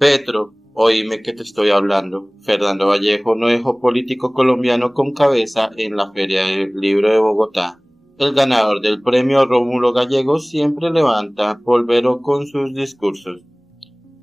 Petro, oíme que te estoy hablando. Fernando Vallejo, nuevo político colombiano con cabeza en la Feria del Libro de Bogotá. El ganador del premio Rómulo Gallego siempre levanta polvero con sus discursos.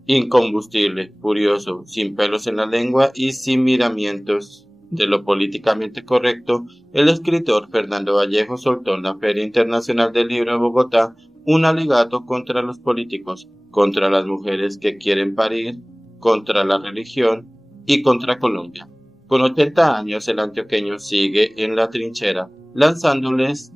Incombustible, furioso, sin pelos en la lengua y sin miramientos de lo políticamente correcto, el escritor Fernando Vallejo soltó en la Feria Internacional del Libro de Bogotá un alegato contra los políticos, contra las mujeres que quieren parir, contra la religión y contra Colombia. Con 80 años el antioqueño sigue en la trinchera, lanzándoles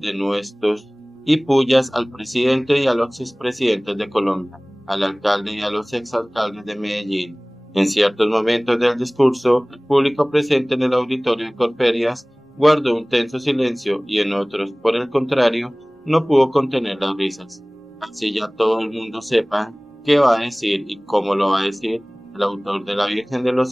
denuestos y pullas al presidente y a los expresidentes de Colombia, al alcalde y a los exalcaldes de Medellín. En ciertos momentos del discurso, el público presente en el auditorio de Corferias guardó un tenso silencio y en otros, por el contrario, no pudo contener las risas. Así ya todo el mundo sepa qué va a decir y cómo lo va a decir, el autor de la Virgen de los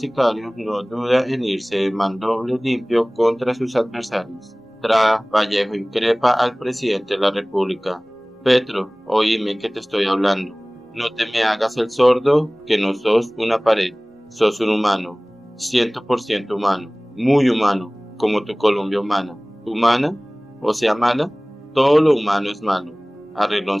Sicarios no duda en irse de mandoble limpio contra sus adversarios. Tra Vallejo increpa al presidente de la República. Petro, oíme que te estoy hablando. No te me hagas el sordo, que no sos una pared. Sos un humano, ciento por ciento humano, muy humano, como tu Colombia humana. ¿Humana? O sea, mala. Todo lo humano es malo. Arreglón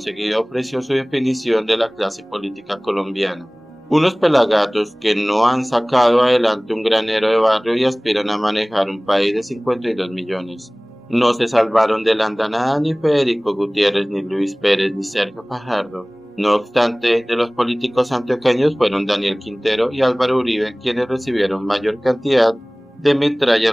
seguido ofreció su definición de la clase política colombiana. Unos pelagatos que no han sacado adelante un granero de barrio y aspiran a manejar un país de 52 millones. No se salvaron de la andanada ni Federico Gutiérrez, ni Luis Pérez, ni Sergio Fajardo. No obstante, de los políticos antioqueños fueron Daniel Quintero y Álvaro Uribe quienes recibieron mayor cantidad de metralla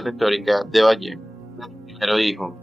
retórica de Valle. Quintero dijo,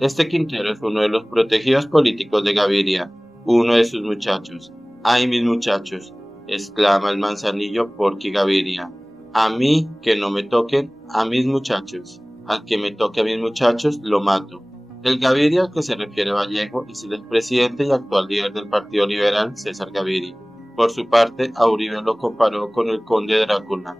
este Quintero es uno de los protegidos políticos de Gaviria, uno de sus muchachos. ¡Ay, mis muchachos! exclama el manzanillo Porqui Gaviria. A mí que no me toquen, a mis muchachos. Al que me toque a mis muchachos, lo mato. El Gaviria al que se refiere Vallejo es el expresidente y actual líder del Partido Liberal, César Gaviria. Por su parte, a Uribe lo comparó con el conde Drácula.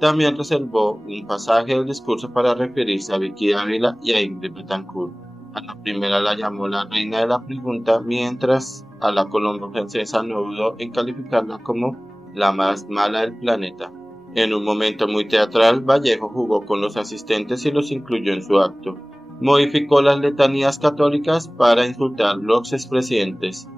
También reservó un pasaje del discurso para referirse a Vicky Dávila y a Ingrid Betancourt. A la primera la llamó la reina de la pregunta, mientras a la colombo francesa no dudó en calificarla como la más mala del planeta. En un momento muy teatral, Vallejo jugó con los asistentes y los incluyó en su acto. Modificó las letanías católicas para insultar los expresidentes.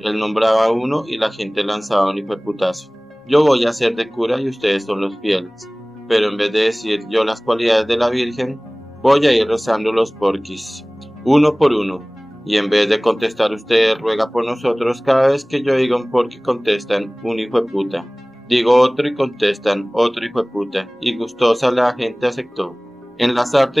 Él nombraba a uno y la gente lanzaba un putazo. Yo voy a ser de cura y ustedes son los fieles. Pero en vez de decir yo las cualidades de la Virgen, voy a ir rezando los porquis uno por uno. Y en vez de contestar usted ruega por nosotros, cada vez que yo diga un por contestan un hijo de puta. Digo otro y contestan otro hijo de puta. Y gustosa la gente aceptó. En la sarta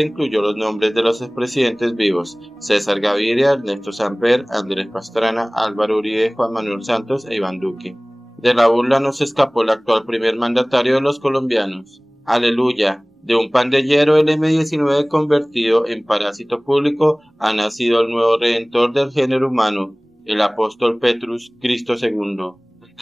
incluyó los nombres de los expresidentes vivos, César Gaviria, Ernesto Samper, Andrés Pastrana, Álvaro Uribe, Juan Manuel Santos e Iván Duque. De la burla no se escapó el actual primer mandatario de los colombianos. Aleluya, de un pandillero el M19 convertido en parásito público ha nacido el nuevo redentor del género humano, el apóstol Petrus Cristo II.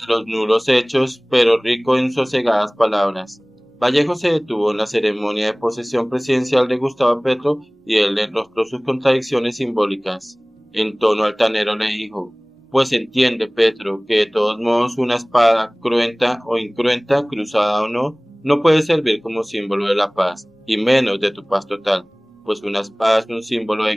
Los nulos hechos, pero rico en sosegadas palabras. Vallejo se detuvo en la ceremonia de posesión presidencial de Gustavo Petro y él le mostró sus contradicciones simbólicas. En tono altanero le dijo, pues entiende Petro que de todos modos una espada cruenta o incruenta, cruzada o no, no puede servir como símbolo de la paz, y menos de tu paz total, pues una espada es un símbolo de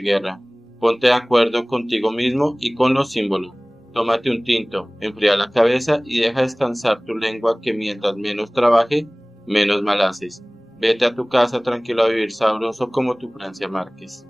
guerra. Ponte de acuerdo contigo mismo y con los símbolos. Tómate un tinto, enfría la cabeza y deja descansar tu lengua que mientras menos trabaje, menos mal haces. Vete a tu casa tranquilo a vivir sabroso como tu Francia Márquez.